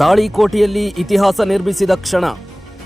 ತಾಳಿಕೋಟೆಯಲ್ಲಿ ಇತಿಹಾಸ ನಿರ್ಮಿಸಿದ ಕ್ಷಣ.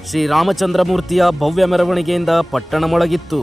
ಶ್ರೀರಾಮಚಂದ್ರಮೂರ್ತಿಯ ಭವ್ಯ ಮೆರವಣಿಗೆಯಿಂದ ಪಟ್ಟಣ ಮೊಳಗಿತ್ತು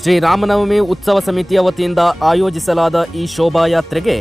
ಶ್ರೀರಾಮನವಮಿ ಉತ್ಸವ ಸಮಿತಿಯ ವತಿಯಿಂದ ಆಯೋಜಿಸಲಾದ ಈ ಶೋಭಾಯಾತ್ರೆಗೆ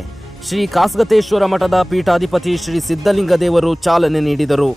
ಶ್ರೀ ಕಾಸ್ಗತೇಶ್ವರ ಮಠದ ಪೀಠಾಧಿಪತಿ ಶ್ರೀ ಸಿದ್ಧಲಿಂಗ ದೇವರು ಚಾಲನೆ ನೀಡಿದರು.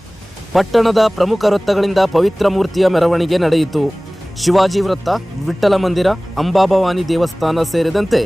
ಪಟ್ಟಣದ ಪ್ರಮುಖ ವೃತ್ತಗಳಿಂದ ಪವಿತ್ರ ಮೂರ್ತಿಯ ಮೆರವಣಿಗೆ ನಡೆಯಿತು. ಶಿವಾಜಿ ವೃತ್ತ, ವಿಠ್ಠಲ ಮಂದಿರ, ಅಂಬಾಭವಾನಿ ದೇವಸ್ಥಾನ ಸೇರಿದಂತೆ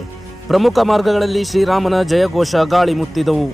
ಪ್ರಮುಖ ಮಾರ್ಗಗಳಲ್ಲಿ ಶ್ರೀರಾಮನ ಜಯಘೋಷ ಗಾಳಿ ಮುತ್ತಿದವು.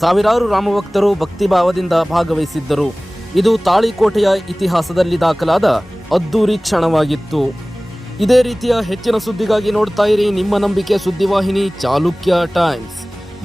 ಸಾವಿರಾರು ರಾಮಭಕ್ತರು ಭಕ್ತಿಭಾವದಿಂದ ಭಾಗವಹಿಸಿದ್ದರು. ಇದು ತಾಳಿಕೋಟೆಯ ಇತಿಹಾಸದಲ್ಲಿ ದಾಖಲಾದ ಅದ್ದೂರಿ ಕ್ಷಣವಾಗಿತ್ತು. ಇದೇ ರೀತಿಯ ಹೆಚ್ಚಿನ ಸುದ್ದಿಗಾಗಿ ನೋಡ್ತಾ ಇರಿ ನಿಮ್ಮ ನಂಬಿಕೆ ಸುದ್ದಿವಾಹಿನಿ ಚಾಲುಕ್ಯ ಟೈಮ್ಸ್.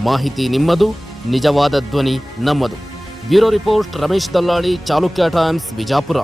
ಮಾಹಿತಿ ನಿಮ್ಮದು, ನಿಜವಾದ ಧ್ವನಿ ನಮ್ಮದು. ಬ್ಯೂರೋ ರಿಪೋರ್ಟ್, ರಮೇಶ್ ದಲ್ಲಾಳಿ, ಚಾಲುಕ್ಯ ಟೈಮ್ಸ್, ಬಿಜಾಪುರ.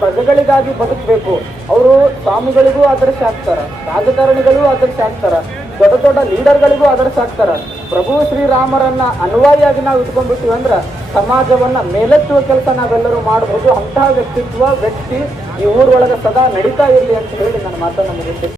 ಪ್ರಜೆಗಳಿಗಾಗಿ ಬದುಕಬೇಕು. ಅವರು ಸ್ವಾಮಿಗಳಿಗೂ ಆದರ್ಶ ಆಗ್ತಾರ, ರಾಜಕಾರಣಿಗಳಿಗೂ ಆದರ್ಶ ಆಗ್ತಾರ. ದೊಡ್ಡ ದೊಡ್ಡ ಲೀಡರ್ಗಳಿಗೂ ಆದರ್ಶ ಆಗ್ತಾರ. ಪ್ರಭು ಶ್ರೀರಾಮರನ್ನ ಅನುವಾಯಿಯಾಗಿ ನಾವು ಇಟ್ಕೊಂಡ್ಬಿಟ್ಟಿವಿ ಅಂದ್ರೆ ಸಮಾಜವನ್ನ ಮೇಲೆತ್ತುವ ಕೆಲಸ ನಾವೆಲ್ಲರೂ ಮಾಡಬಹುದು ಅಂತಹ ವ್ಯಕ್ತಿತ್ವ, ವ್ಯಕ್ತಿ ಈ ಊರೊಳಗೆ ಸದಾ ನಡೀತಾ ಇರಲಿ ಅಂತ ಹೇಳಿ ನನ್ನ ಮಾತನ್ನ ಮುಗಿಸ್ತೀನಿ.